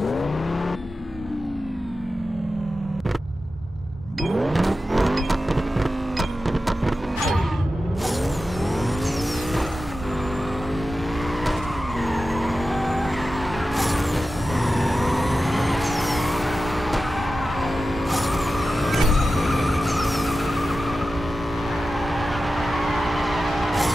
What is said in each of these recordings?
Thank.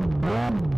Boom, boom,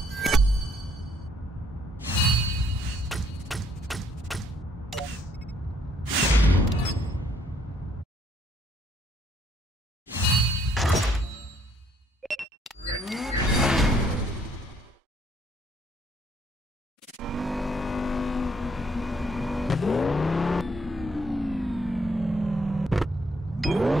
Whoa.